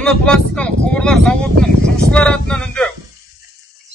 шыны пластикалық құбырлар зауытының жұмысшылары атынан үндеу.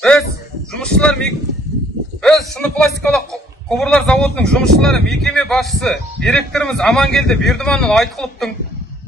Біз жұмысшылар біз шыны пластикалық қу- құбырлар зауытының жұмысшылары мекеме басшысы директорымыз амангелді бердіманұлы айтқұловтың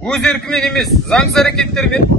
өз еркімен емес заңсыз әрекеттерімен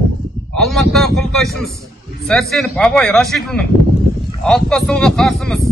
алматыдағы құрылтайшымыз сәрсенов абай рашидұлының алып тастауына қарсымыз.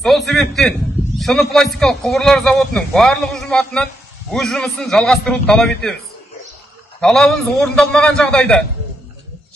Сол себептен шыны пластикалық құбырлар зауытының барлық ұжым атынан өз жұмысын жалғастыруды талап етеміз. Талабымыз орындалмаған жағдайда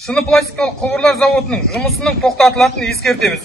шыны пластикалық құбырлар зауытының жұмысының тоқтатылатынын ескертеміз.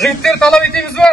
Жігіттер талап етеміз ба?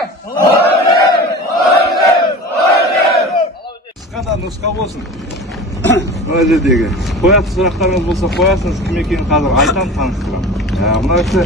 Қысқа нұсқа болсын. Мына жердегі. Қоятын сұрақтарыңыз болса қоясыңыз кім екенін қазір айтамын таныстырамын ә, мына кісі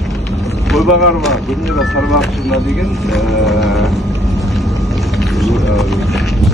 қойбағарова гүлмира сарбақшина деген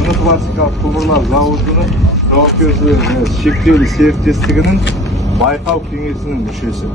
шыны пластикалық құбырлар зауытының жауапкершілігі шектеулі серіктестігінің байқау кеңесінің мүшесі.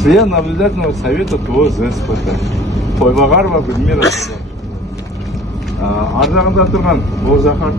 Член наблюдательного совета ТО ЗСПТ қойбағарова гүлмира ар жағында тұрған бозахаров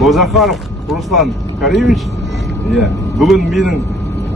бозахаров руслан каримович. Иә бүгін менің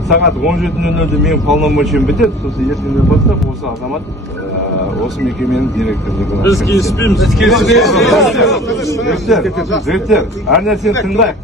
сағат 17.00-де менің полномочиям бітеді. Сосын ертеңнен бастап осы азамат ә, осы мекеменің директорлығына Біз келіспейміз. жігіттер жігіттер әр нәрсені тыңдайық.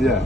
иә.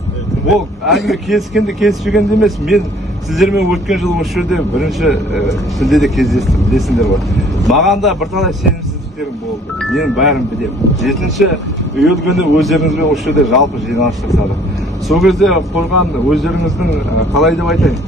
Ол әңгіме келіскенде келіспегенде емес мен сіздермен өткен жылы осы жерде бірінші ә, шілдеде кездестім білесіңдер ғой. Маған да бірталай сенімсіздіктерім болды. Мен бәрін білемін. Жетінші июль күні өздеріңізбен осы жерде жалпы жиналыс жасадық. Сол кезде қойған өздеріңіздің қалай деп айтайын.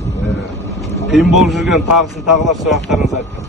Қиын болып жүрген тағысын тағылар сұрақтарыңыз айттым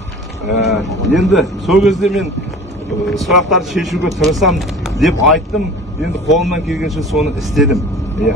Ә, енді сол кезде мен сұрақтарды шешуге тырысамын деп айттым. Енді қолымнан келгенше соны істедім. Иә.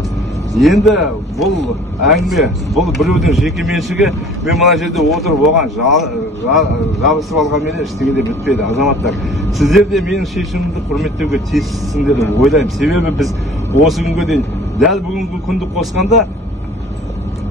Енді бұл әңгіме бұл біреудің жеке меншігі. Мен мына жерде отырып оған жа- жа- жабысып алғанменен ештеңе де бітпеді азаматтар. Сіздер де менің шешімімді құрметтеуге тиіссіңдер деп ойлаймын. Себебі біз осы күнге дейін дәл бүгінгі күнді қосқанда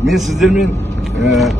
мен сіздермен ә,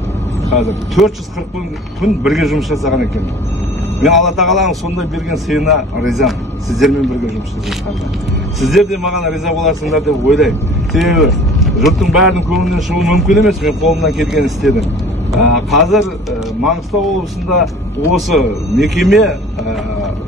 қазір 440 күн, күн бірге жұмыс жасаған екенмін мен алла тағаланың сондай берген сыйына ризамын сіздермен бірге жұмыс жасағанға сіздер де маған риза боласыңдар деп ойлаймын. Себебі жұрттың бәрінің көңілінен шығу мүмкін емес мен қолымнан келгенін істедім. Қазір маңғыстау облысында осы мекеме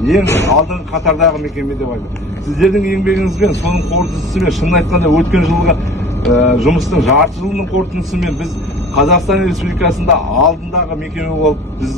ең алдыңғы қатардағы мекеме деп айтамын сіздердің еңбегіңізбен соның қорытындысымен шынын айтқанда өткен жылғы ә, жұмыстың жарты жылының қорытындысымен біз қазақстан республикасында алдындағы мекеме болып біз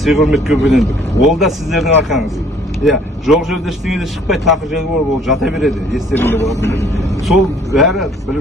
сый құрметке бөлендік ол да сіздердің арқаңыз. Иә жоқ жерде ештеңе де шықпай тақыр болып ол жата береді естеріңде болатын сол бәрі бір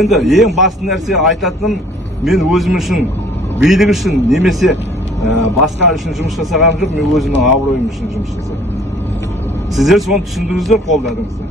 енді ең басты нәрсе айтатыным мен өзім үшін билік үшін немесе басқа үшін жұмыс жасағаным жоқ мен өзімнің абыройым үшін жұмыс жасадым. Сіздер соны түсіндіңіздер қолдадыңыздар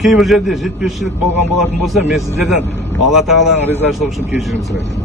кейбір жерде жетпеушілік болған болатын болса мен сіздерден алла тағаланың ризашылығы үшін кешірім сұраймын.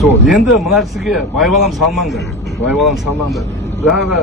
Сол енді мына кісіге байбалам салмаңдар байбалам салмаңдар. Жаңағы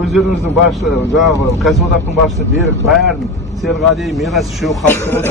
өздеріңіздің басшы жаңағы кәсіподақтың басшысы берік бәрін серғали мирас үшеуі қатысып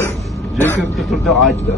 жергілікті түрде айтты.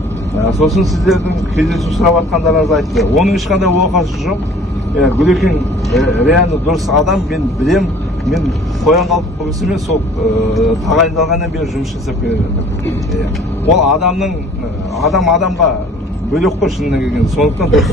Сосын сіздердің кездесу сұрап жатқандарыңызды айтты. Оның ешқандай оқасы жоқ. Гүлекең реально дұрыс адам мен білем мен қоян қалдық бұл кісімен сол тағайындалғаннан бері жұмыс жасап келе жатырмын ол адамның адам адамға бөлек қой шынына келгенде сондықтан дұрыс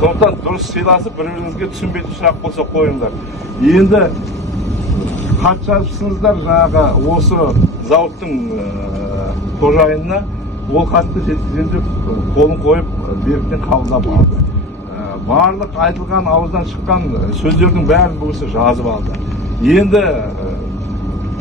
сондықтан дұрыс сыйласып бір біріңізге түсінбейтін сұрақ болса қойыңдар. Енді хат жазыпсыңыздар жаңағы осы зауыттың ә, қожайынына ол хатты жеткіземін деп қолын қойып ә, беріктен қабылдап алды. Ә, барлық айтылған ауыздан шыққан сөздердің бәрін бұл жазып алды. Енді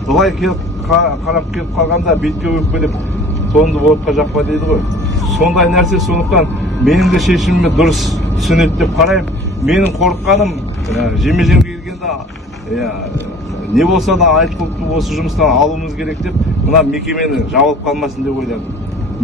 былай келіп қа- қарап келіп қалғанда бетке өкпелеп тонды отқа жақпа дейді ғой. Сондай нәрсе сондықтан менің де шешіміме дұрыс түсінеді деп қараймын. Менің қорыққаным жеме жемге келгенде иә, не болса да айыппұлды осы жұмыстан алуымыз керек деп мына мекемені жабылып қалмасын деп ойладым.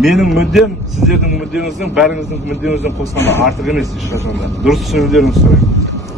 Менің мүддем сіздердің мүддеңіздің бәріңіздің мүддеңізден қосқанда артық емес ешқашан да дұрыс түсінулеріңізді сұраймын.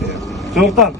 Иә. сондықтан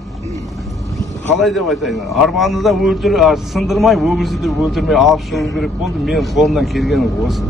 қалай деп айтайын арбаны да өлтір сындырмай өгізді де өлтірмей алып шығу керек болды. Менің қолымнан келгені осы.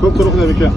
Көп көп рахмет әбеке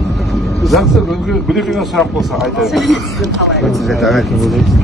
жақсы Гүл- гүлекеңе сұрақ болса айтайын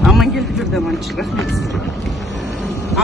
амангелді бердаманович рахмет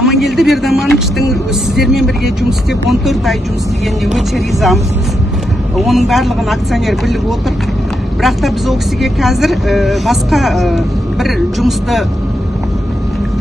амангелді бердамановичтің сіздермен бірге жұмыс істеп 14 ай жұмыс істегеніне өте ризамыз біз оның барлығын акционер біліп отыр. Бірақ та біз ол кісіге қазір э, басқа э, бір жұмысты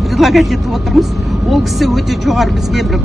предлагать етіп отырмыз. Ол кісі өте жоғары бізге бір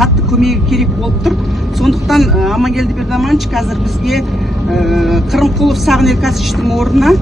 қатты көмегі керек болып тұр. Сондықтан э, амангелді бердаманович қазір бізге э, қырымқұлов сағын элькасовичтің орнына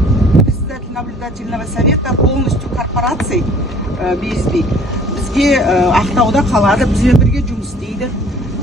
председатель наблюдательного совета полностью корпораций э, BSB бізге э, ақтауда қалады бізбен бірге жұмыс істейді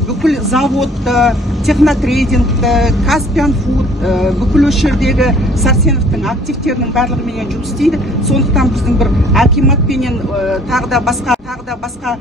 бүкіл заводты технотрейдингті каспиан фуд э, бүкіл осы жердегі сарсеновтың активтерінің барлығыменен жұмыс істейді сондықтан біздің бір акиматпенен э, тағы да басқа тағы да басқа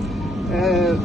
э,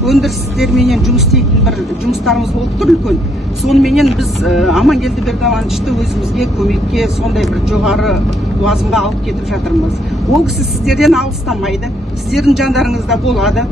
өндірістерменен жұмыс істейтін бір жұмыстарымыз болып тұр үлкен. Соныменен біз э, амангелді бердамановичті өзімізге көмекке сондай бір жоғары лауазымға алып кетіп жатырмыз. Ол кісі сіздерден алыстамайды сіздердің жандарыңызда болады.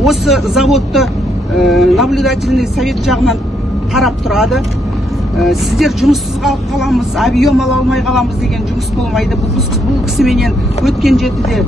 Осы заводты э, наблюдательный совет жағынан қарап тұрады. Э, сіздер жұмыссыз қалып қаламыз объем ала алмай қаламыз деген жұмыс болмайды. Бұл, бұл кісіменен өткен жетіде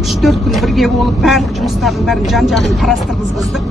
үш төрт күн бірге болып барлық жұмыстардың бәрін жан жағын қарастырғызғыздық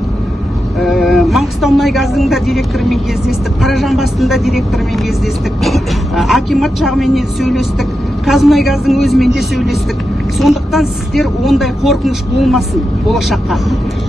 Э, маңғыстау мұнай газының да директорымен кездестік қаражанбастың да директорымен кездестік Э, акимат жағымен сөйлестік қазмұнайгаздың өзімен де сөйлестік. Сондықтан сіздер ондай қорқыныш болмасын болашаққа.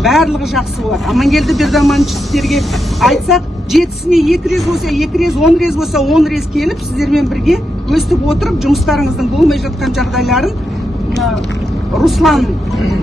Барлығы жақсы болады. Амангелді бердаманович сіздерге айтсақ жетісіне екі рез болса екі рез он рез болса он рез келіп сіздермен бірге өстіп отырып жұмыстарыңыздың болмай жатқан жағдайларын руслан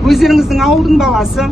өздеріңіздің ауылдың баласы.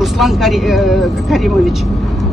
Руслан э, каримович.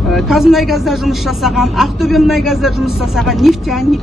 Э, қазмұнайгазда жұмыс жасаған ақтөбе мұнайгазда жұмыс жасаған нефтяник.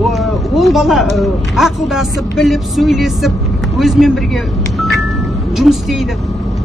Ол бала э, ақылдасып біліп сөйлесіп өзімен бірге жұмыс істейді.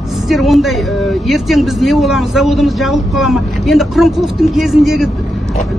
Сіздер ондай ертең біз не боламыз заводымыз жабылып қала ма? Енді қырымқұловтың кезіндегі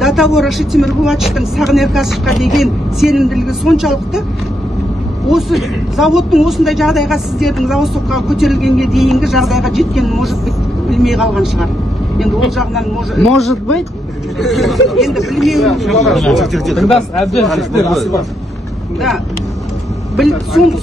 договор ашитимир булатовичтің сағын эркасовқа деген сенімділігі соншалықты осы заводтың осындай жағдайға сіздердің заводсовкаға көтерілгенге дейінгі жағдайға жеткенін может быть білмей қалған шығар. Енді ол жағынан может Может быть. енді білмеуім да.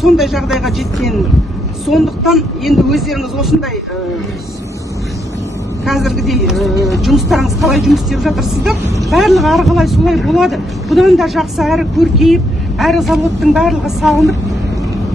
Сондай жағдайға жеткенін сондықтан енді өздеріңіз осындай э, қазіргідей э, жұмыстарыңыз қалай жұмыс істеп жатырсыздар? Барлығы ары қалай солай болады. Бұдан да жақсы әрі көркейіп әрі заводтың барлығы салынып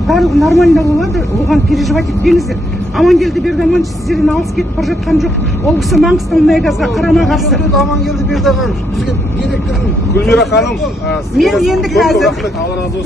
барлығы нормально болады. Оған переживать етпеңіздер. Амангелді бердаманович сіздерден алыс кетіп бара жатқан жоқ. Ол кісі маңғыстау мұнайгазға қарама қарсы. Амангелді бердағанович бізге директордың гүлмира ханым мен енді қазір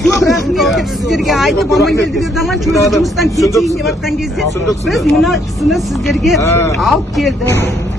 көп рахмет деп сіздерге. айтып амангелді бердаманович өзі жұмыстан кетейін деп жатқан кезде біз мына кісіні сіздерге алып келдік.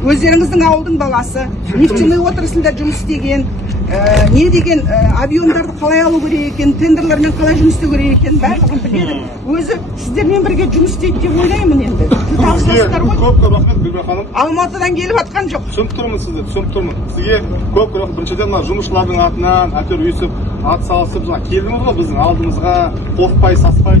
Өздеріңіздің ауылдың баласы нефтяной отрасльда жұмыс істеген ә, не деген ә, объемдарды қалай алу керек екенін тендерлермен қалай жұмыс істеу керек екенін барлығын біледі. Өзі сіздермен бірге жұмыс істейді деп ойлаймын енді. Сізге табысасыздар ғой. көп көп рахмет гүлмира ханым. Алматыдан келіп жатқан жоқ. Түсініп тұрмын сізді түсініп тұрмын. Сізге көп көп рахмет. Біріншіден мына жұмысшылардың атынан әйтеуір өйстіп ат салысып жаңа келдіңіз ғой біздің алдымызға қорықпай саспай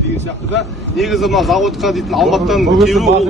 деген сияқты да. Негізі мына заводқа дейтін алматыдан келу ол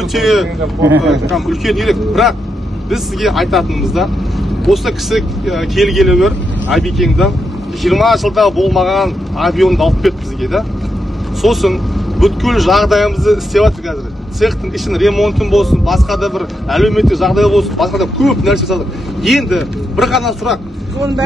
өте там үлкен ерек. Бірақ біз сізге айтатынымыз да осы кісі келгелі бер әбекеңді жиырма жылда болмаған объемды алып берді бізге да. Сосын бүткіл жағдайымызды істеп жатыр қазір. цехтың ішін ремонтын болсын басқа да бір әлеуметтік жағдай болсын басқа да көп нәрсе жасадық. Енді бір ғана сұрақ.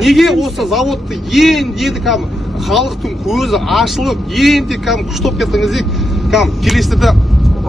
Неге осы заводты енді енді кәдімгі халықтың көзі ашылып енді кәдімгі күшті болып кеткен кезде кәдімгі келесіздер да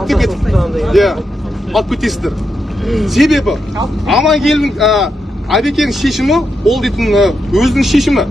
кетіп кетіп иә алып кетесіздер. Себебі амангелдің әбекеңнің шешімі ол дейтін өзінің шешімі.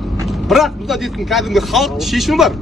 Бірақ бұнда дейтін кәдімгі халықтың шешімі бар.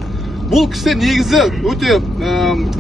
Бұл кісі негізі өте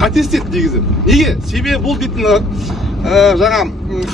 қате істеді негізі. Неге? Себебі бұл дейтін ә, жаңа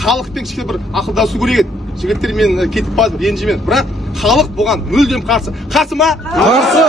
халықпен кішкене бір ақылдасу керек. Еді жігіттермен ә, кетіп қалды ренжімен бірақ халық бұған мүлдем қарсы. Қарсы ма? Қарсы!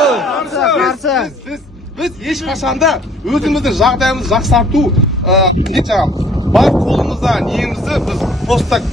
Қарсы. біз, біз, біз ешқашанда өзіміздің жағдайымызды жақсарту ә, не жаңағы бар қолымызда немізді біз просто так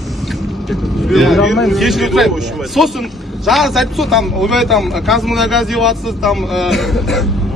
сосын жаңа сіз айтыпсыз ғой там ойбай там қазмұнайгаз деп жатсыз там ә,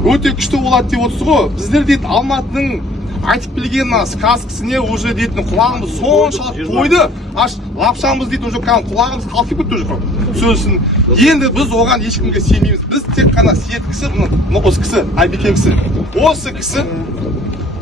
өте күшті болады деп отырсыз ғой. Біздер дейді алматының айтып келген мына сказкасіне уже дейтін құлағымыз соншалық тойды. Аж лапшамыз дейді уже кәдімгі құлағымыз қалқиып кетті уже сөзін. Енді біз оған ешкімге сенбейміз. Біз тек қана сенетін кісі мына осы кісі айбекен кісі. Осы кісі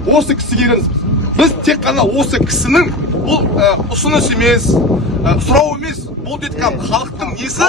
осы кісіге береміз біз тек қана осы кісінің бұл ә, ұсыныс емес сұрау емес бұл дейді кәдімгі халықтың несі?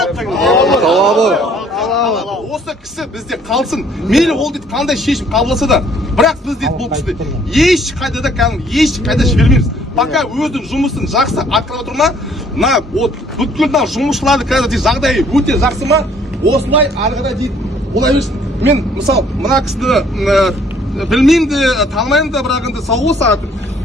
Талабы осы кісі бізде қалсын. Мейлі ол дейді қандай шешім қабылдаса да бірақ біз дейді бұл кісіні ешқайда да кәдімгі ешқайда жібермейміз. Пока өзінің жұмысын жақсы атқарып отыр ма мына вот бүткіл мына жұмысшылардың қазір жағдайы өте жақсы ма осылай ары қарай дейді бола берсін. Мен мысалы мына кісіні білмеймін де танымаймын да бірақ енді сау бол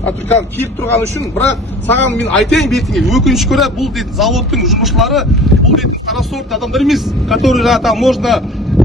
түркан келіп тұрғаны үшін бірақ саған мен айтайын бетіңе өкінішке орай бұл дейді заводтың жұмысшылары бұл дейді второсортный адамдар емес которые жаңағы там можно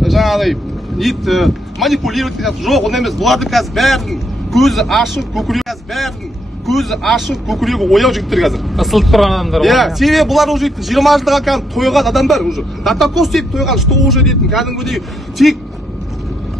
жаңағыдай дейді манипулировать етеді жоқ ондай емес. Бұлардың қазір бәрінің көзі ашық көкірегі қазір бәрінің көзі ашық көкірегі ояу жігіттер қазір. Ысылып тұрған адамдар иә себебі бұлар уже дейтін жиырма кәдімгі тойған адамдар уже. До такой степени тойған что уже дейтін. Кәдімгідей тек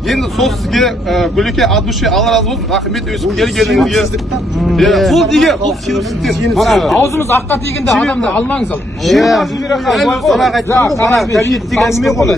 енді сол сізге ә, гүлеке от души алла разы болсын рахмет өйстіп келгеніңізге иә сол деген ол сенімсіздіктен аузымыз аққа тигенде адамды алмаңыз ал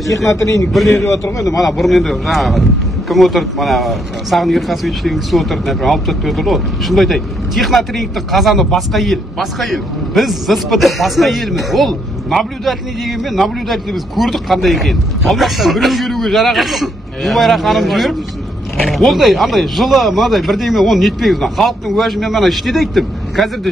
технотренинг бірден деп отыр ғой енді мана бұрын енді жаңағы кім отырды манағы сағын ерқасович деген кісі отырды например алып деп отыр ғой шынымды айтайын технотренингтің қазаны басқа ел. Басқа ел. Біз зспд басқа елміз. Ол наблюдательный дегенмен наблюдательный біз көрдік қандай екенін. Алматыдан біреу келуге жараған жоқ. Гүлбайра ханым жіберіп. ондай андай жылы мынадай бірдеме оны нетпеңіз мына. Халықтың уәжі мен мана іште де айттым. Қазір де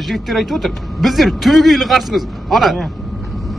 жігіттер айтып отыр. Біздер түбегейлі қарсымыз. Ана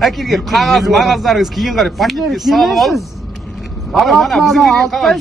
әкелген қағаз мағаздарыңыз кейін қарай пакетке салып алып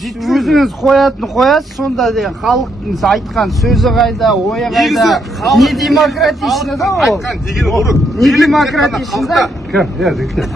жеткізіңіз. өзіңіз қоятын қоясыз сонда деген халықтың айтқан сөзі қайда ойы қайда? Не демократичный да ол? айтқан деген ұры не демократичный да? иә жігіттер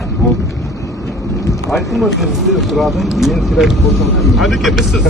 айттым ғой мен сізден сұрадым. Мен сізге айтып болсам әбеке біз сіз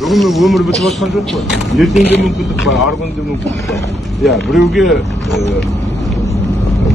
бүгін өмір бітіп жатқан жоқ қой. Ертең де мүмкіндік бар арғы күнде мүмкіндік бар. Иә біреуге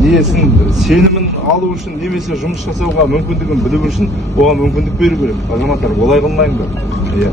несін сенімін алу үшін немесе жұмыс жасауға мүмкіндігін білу үшін оған мүмкіндік беру керек. Азаматтар олай қылмаңдар иә.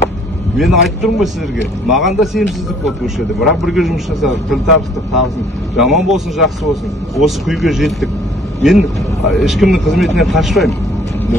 Мен айтып тұрмын ғой сіздерге маған да сенімсіздік болды осы жерде бірақ бірге жұмыс жасадық тіл табыстық табысын. Жаман болсын жақсы болсын. Осы күйге жеттік. Мен ешкімнің қызметінен қашпаймын.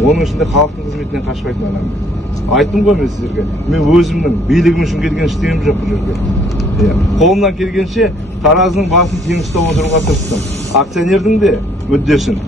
Оның ішінде халықтың қызметінен қашпайтын адаммын. Айттым ғой мен сіздерге. Мен өзімнің билігім үшін келген ештеңем жоқ бұл жерге. Иә. Қолымнан келгенше таразының басын тең ұстап отыруға тырыстым. Акционердің де мүддесін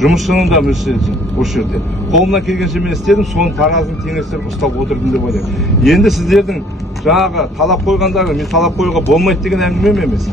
жұмысшының да мүддесін осы жерде. Қолымнан келгенше мен істедім соны таразының теңестіріп ұстап отырдым деп ойлаймын. Енді сіздердің жаңағы талап қойғандарың мен талап қоюға болмайды деген әңгімем емес.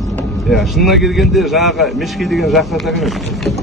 Иә шынына келгенде жаңағы мешкей деген жақтатар емес.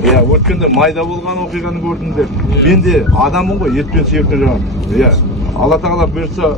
Иә өткенде майда болған оқиғаны көрдіңдер мен де адаммын ғой ет пен сүйектен жаралған иә алла тағала бұйыртса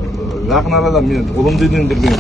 жақын арада мен ұлымды үйлендірген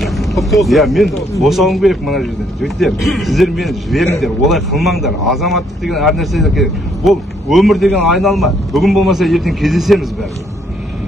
иә мен босауым керек мына жерден жігіттер сіздер мені жіберіңдер олай қылмаңдар азаматтық деген әр нәрсе керек бұл өмір деген айналма бүгін болмаса ертең кездесеміз бәрі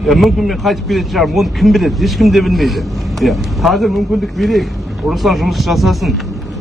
иә мүмкін мен қайтып келетін шығармын оны кім біледі ешкім де білмейді иә қазір мүмкіндік берейік руслан жұмыс жасасын.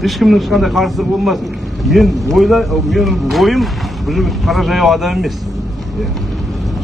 Ешкімнің ешқандай қарсылығы болмасын мен ойлай менің ойым бұл жігіт қара жаяу адам емес иә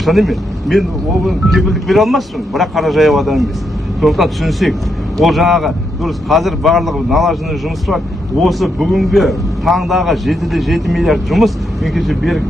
шынымен мен оған кепілдік бере алмаспын бірақ қара жаяу адам емес. Сондықтан түсінсек ол жаңағы дұрыс қазір барлығы налаженный жұмыс бар. Осы бүгінгі таңдағы жеті де жеті миллиард жұмыс мен кеше берік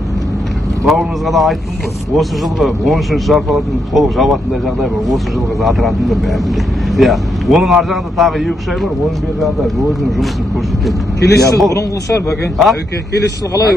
бауырымызға да айттым ғой. Осы жылғы он үшінші жарпалатын толық жабатындай жағдай бар. Осы жылғы затыратында бәрінде иә оның ар жағында тағы екі үш ай бар. Оның бер жағында өзінің жұмысын көрсетеді. Келесі Иә, жыл бұл- бұрынғы шығар бәке келесі жыл қалай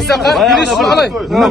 исақа келесі жыл қалай? ма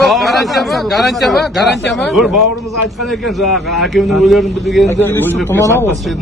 бауырымыз гарантия ма гарантия ма бір бауырымыз айтқан екен жаңағы әкемнің өлерін білгенде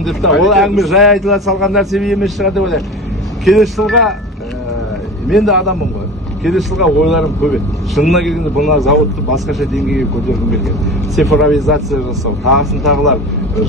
деп та ол әңгіме жай айтыла салған нәрсе емес шығар деп ойлаймын келесі жылға ә, мен де адаммын ғой. Келесі жылға ойларым көп еді. Шынына келгенде мына зауытты басқаша деңгейге көтергім келген. Цифровизация жасау тағысын тағылар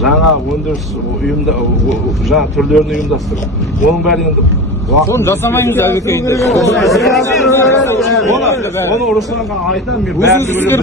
жаңа өндіріс ұйымда жаңа түрлерін ұйымдастыру. Оның бәрі енді жасамаймыз оны оны русланға айтамын мен өзіңіз сіздер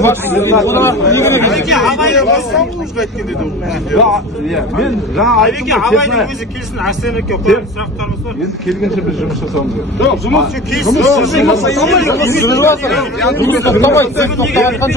иә мен жаңа айттым ғой абайдың өзі келсін арсеновке қойған сұрақтарымыз бар енді келгенше біз жұмыс жасауымыз керек жоқ жұмыс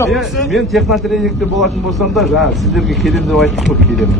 Мен- мен технотренингте болатын болсам да жаңа сіздерге келемін деп айттық қой келемін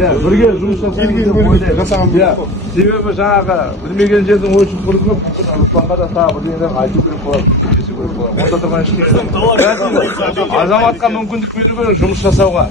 иә бірге жұмыс жасаймыз деп ойлаймын иә себебі жаңағы білмеген жердің ойшын құрып мүмкін русланға да тағы бірдеңелер айту керек болады. Кесу керек болады онда тұрған ештеңе жоқ. азаматқа мүмкіндік беру керек жұмыс жасауға.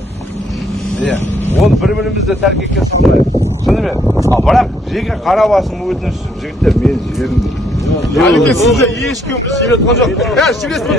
Иә. Оны бір бірімізді тәркекке салмайық шынымен. А бірақ жеке қара басым өтініш жігіттер мен жіберіңдер әбеке сізді ешкім жіберіп жоқ? Бәрі жібересіз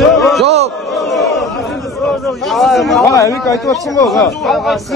бала әбеке айтып жатрсың ғой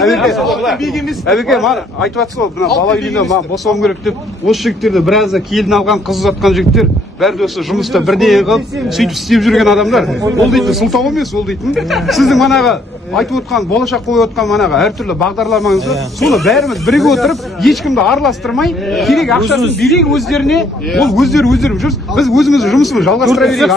әбеке әбеке маған айтып жатсың ғой мына бала үйленеді маған босауым керек деп осы жігіттерді біразы келін алған қыз ұзатқан жігіттер бәрі де осы жұмыста бірдеңе қылып сөйтіп істеп жүрген адамдар. Ол дейтін сылтау емес ол дейтін. Сіздің манағы айтып отқан болашақ қойып отқан манағы әртүрлі бағдарламаңызды соны бәріміз біріге отырып ешкімді араластырмай керек ақшасын берейік өздеріне ол өздері өздері жүрсін. Біз өзіміздің жұмысымызды жалғастыра берейік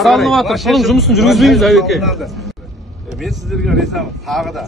жатыр соның жұмысын жүргізбейміз әбеке мен сіздерге ризамын тағы да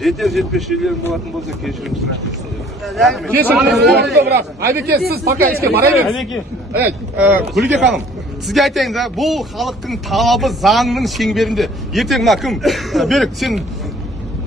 жетер жетпес жерлерім болатын болса кешірім сұраймын кешіріңіз болыпты бірақ әбеке сіз пока іске бара беріңіз гүлге ханым сізге айтайын да бұл халықтың талабы заңның шеңберінде ертең мына кім ә, берік сен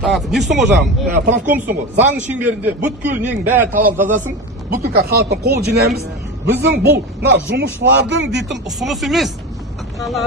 тағы несің ғой жаңағы правкомсың ғой заңның шеңберінде бүткіл нең бәрі талап жазасың бүткіл ка- халықтың қолын жинаймыз біздің бұл мына жұмысшылардың дейтін ұсыныс емес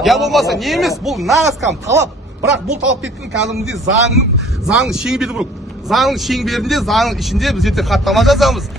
я болмаса не емес бұл нағыз кәдімгі талап бірақ бұл талап дейтін кәдімгідей заңның заңның шеңбері болу заңның шеңберінде заңның ішінде біз ертең хаттама жазамыз.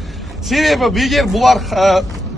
Себебі егер бұлар ә,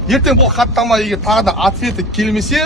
ертең бұл хаттама егер тағы да ответы келмесе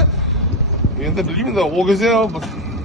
енді білмеймін енді ол кезде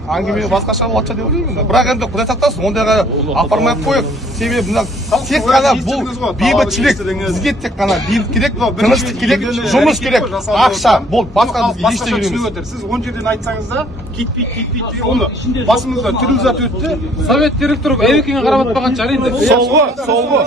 әңгіме басқаша болатын шығар деп ойлаймын енді. бірақ енді құдай сақтасын ондайға апармай ақ қояйық себебі мына тек қана бұл бейбітшілік бізге тек қана бейбіт керек тыныштық керек жұмыс керек ақша болды басқа бізге ештеңе отыр сіз он жерден айтсаңыз да кетпейді кетпейді деген оны басымызда түрік зат өтті совет директоры әбекеңе қарап отпаған шығар енді сол ғой сол ғой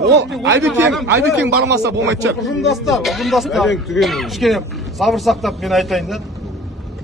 ол айбекең айбекең бармаса болмайтын шығар ұжымдастар ұжымдастар кішкене сабыр сақтап мен айтайын да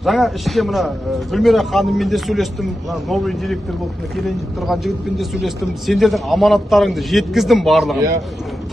жаңа іште мына гүлмира ханыммен де сөйлестім. Мына новый директор болып мына келеңдеп тұрған жігітпен де сөйлестім. Сендердің аманаттарыңды жеткіздім барлығын.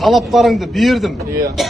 Талаптарыңды бердім.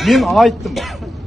Мен айттым.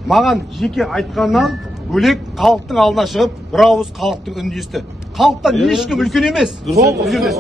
Маған жеке айтқаннан бөлек халықтың алдына шығып бір ауыз халықтың үнін есті халықтан ешкім үлкен емес. Сол жерде.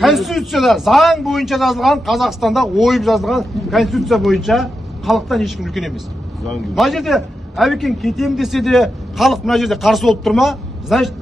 Конституцияда заң бойынша жазылған қазақстанда ойып жазылған конституция бойынша халықтан ешкім үлкен емес. Мына жерде әбекең кетемін десе де халық мына жерде қарсы болып тұр ма? Значит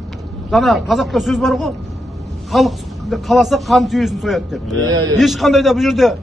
жаңа қазақта сөз бар ғой. Халық қаласа қан түйесін сояды деп. Ешқандай да бұл жерде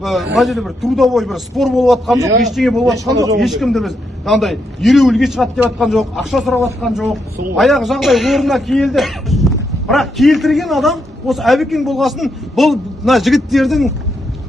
мына жерде бір трудовой бір спор болып жатқан жоқ ештеңе болып жатқан жоқ ешкімді біз андай ереуілге шығады деп жатқан жоқ ақша сұрап жатқан жоқ. Аяғы жағдай орнына келді. Бірақ келтірген адам осы әбекең болғасын бұл мына жігіттердің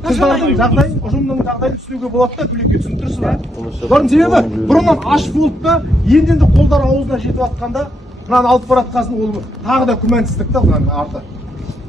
қыздардың жағдайын ұжымның жағдайын түсінуге болады да түсініп тұрсыз ба бұлардың себебі бұрыннан аш болды да енді енді қолдары аузына жетіп жатқанда мынаны алып бара жатқасын ол тағы да күмәнсіздік та мынаның арты.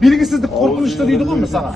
Белгісіздік қорқынышты дейді ғой мысалға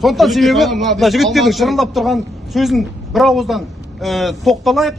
сондықтан себебі мына жігіттердің шырылдап тұрған сөзін бір ауыздан ә, тоқталайық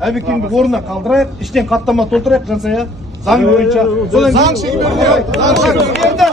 әбекеңді орнына қалдырайық іштен хаттама толтырайық жансая. Заң бойынша заң шеңберінде заң шеңберінде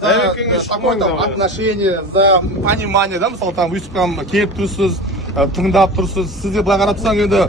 за такое там отношение, за понимание, да, мысалы там өйстіп там келіп тұрсыз, ы, тыңдап тұрсыз, сіз де былай қарап тұрсаң енді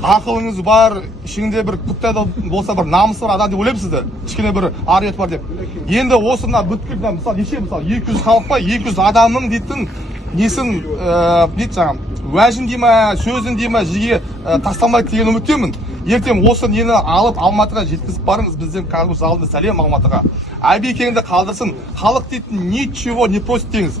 ақылыңыз бар, ішіңде бір күпта да болса бір намысы бар адам деп ойлаймын сізді, кішкене бір ар ұят бар деп. Енді осы мына бүткіл мына мысалы неше мысалы 200 халық па, 200 адамның дейтін несін ә, дейді жаңағы уәжін дей ма сөзін дей ма жиі ә, тастамайды деген үміттемін. Ертең осы нені алып алматыға жеткізіп барыңыз бізден казгу залында. Сәлем алматыға. Әбекеңді қалдырсын. Халық дейтін ничего не просит деңіз.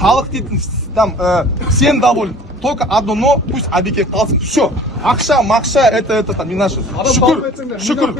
Халық дейтін там ә, всем доволен. Только одно но пусть әбекең қалсын все ақша мақша это это там не наше шүкір. шүкір.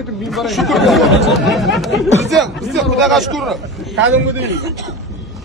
шүкір. Бізде бізде құдайға шүкір. Кәдімгідей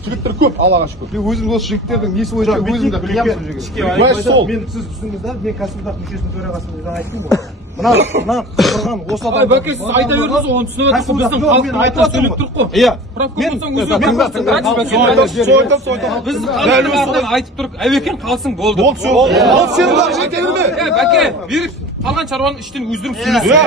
жігіттер көп аллаға шүкір. Мен өзім осы жігіттердің несі бойынша өзім де білемін сол жерге уәж сол. мен сіз түсіндіңіз да мен кәсіподақ мүшесінің төрағасына жаңа айттым ғой. Мына мына тұрған осы ай бәке сіз айта бердіңіз ғой оны түсініп отырмыз ғой біздің халықтың айтып сөйлеп тұрық қой иә правка болсаң өзің мен- тыңдаңыз, тыңдаңыз бәке. сойдым сойдым біз халықтың алдынан айтып тұрып әуекем қалсын болды ол ол сен бұлар жете берме Е, бәке беріп қалған шаруаны іштен өздерің түсінесіз иә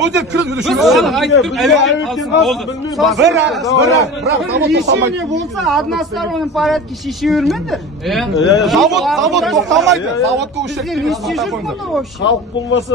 өздері кіреді біз халық айтып тұрып әуекем қалсын болды бірақ бірақ бірақ завод тоқтамайды решение болса одностороннем порядке шеше бермеңдер иә завод завод тоқтамайды заводқа бізге өшіріп не істеп жүр вообще халық болмаса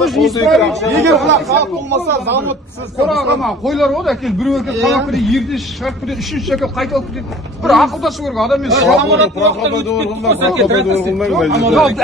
Тоже исправить. егер мына халық болмаса завод сіз қораға ана қойлар ғой әкел біреу әкеліп қалап кетеді ерде шығарып кетеді үшінші әкеліп қайта алып кетеді бір ақылдашу керек адаммен самарат уақытта өтіп кетті қой сәке тратасы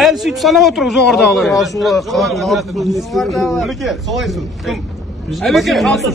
әлі сөйтіп санап отыр жоғарыдағылар мінекей солай кім әуекем қалсын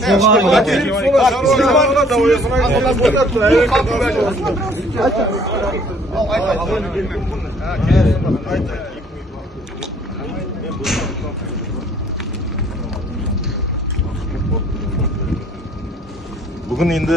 бүгін енді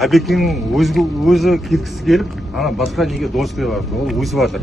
әбекеңнің өзі өзі кеткісі келіп ана басқа неге барды ол өсіп жатыр.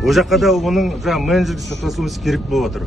Ол жаққа да оның жаңағы менеджер керек болып жатыр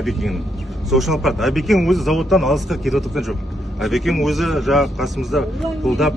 әбекеңнің сол үшін алып барды. Әбекең өзі заводтан алысқа кетіп жатқан жоқ. Әбекең өзі жаңағы қасымызда қолдап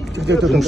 жұмыс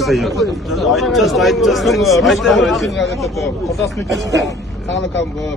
кәдімгі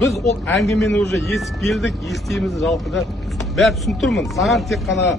біз ол әңгімені уже естіп келдік естиміз жалпы да бәрін түсініп тұрмын. Саған тек қана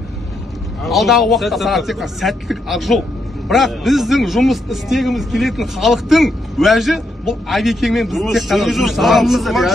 алдағы уақытта саған тек қана сәттілік ақ жол бірақ біздің жұмыс істегіміз келетін халықтың уәжі бұл әбекеңмен біз тек қана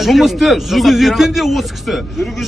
жұмысты жүргізетін де осы кісі.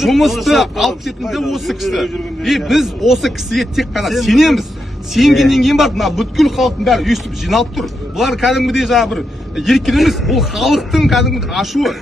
жұмысты алып кететін де осы кісі. И біз осы кісіге тек қана сенеміз. сенгеннен кейін барып мына бүткіл халықтың бәрі өйстіп жиналып тұр. Бұлар кәдімгідей жаңағы бір еркін емес бұл халықтың кәдімгі ашуы.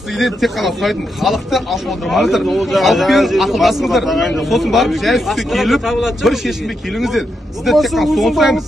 Сізден тек қана сұрайтын халықты ашуландырмаңыздар халықпен ақылдасыңыздар сосын барып жай сүзге келіп бір шешімге келіңіздер сіздер тек қана соны сұраймыз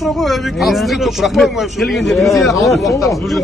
ал сізге көп рахмет келгендеріңізге алдағы уақыттарыңызды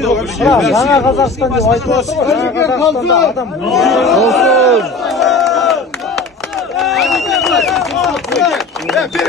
завод жаңа қазақстан деп айтып Ya bir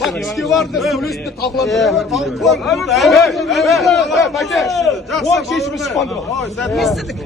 bak içki var da solist de tavlandı. Tavuk var. Evet, evet. Bakın. Bu akşam hiç mi sıkmadı? Ne istedik?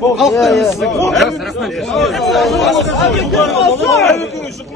Bu hafta ne istedik? Bu hafta ne istedik? Bu hafta ne istedik?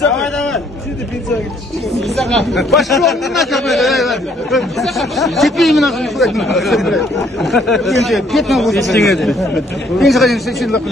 Адам ішке барды сөйлесті талқылады ол шешімі шықпады Теперь именно Пет на будет. Пенсияға дейін сексен лақ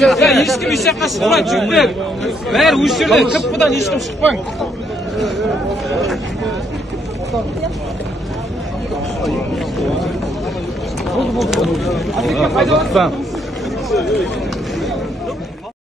Ja, ешкім еш жаққа шықпайды жүктер бәрі осы жерде кіп ешкім шықпаң